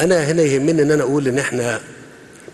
أنا هنا يهمني إن أنا أقول إن إحنا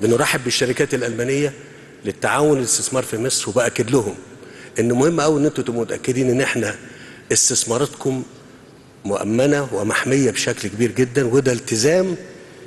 بنرحب بالشركات الألمانية للتعاون والاستثمار في مصر وبأكد لهم إن مهم قوي إن أنتم تبقوا متأكدين إن إحنا استثماراتكم مؤمنة ومحمية بشكل كبير جدا وده التزام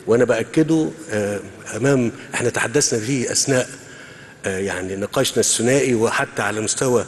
وأنا بأكده آه، أمام إحنا تحدثنا فيه أثناء آه، يعني نقاشنا الثنائي وحتى على مستوى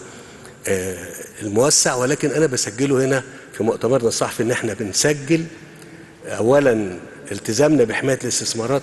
آه، الموسع ولكن أنا بسجله هنا في مؤتمرنا الصحفي إن إحنا بنسجل اولا التزامنا بحماية الاستثمارات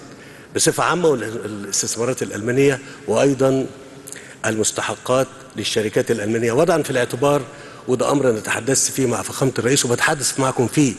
بصفة عامة والاستثمارات الألمانية وأيضا المستحقات للشركات الألمانية. وضعا في الاعتبار وده أمر أنا تحدثت فيه مع فخامة الرئيس وبتحدث معكم فيه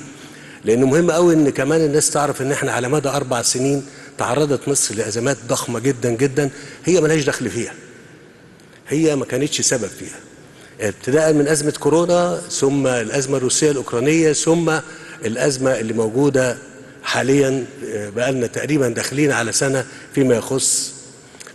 لأنه مهم قوي إن كمان الناس تعرف إن إحنا على مدى أربع سنين تعرضت مصر لأزمات ضخمة جدا جدا هي ملهاش دخل فيها. هي ما كانتش سبب فيها. ابتداء من أزمة كورونا ثم الأزمة الروسية الأوكرانية ثم الأزمة اللي موجودة حاليا بقالنا تقريبا داخلين على سنة فيما يخص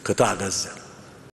قطاع غزة.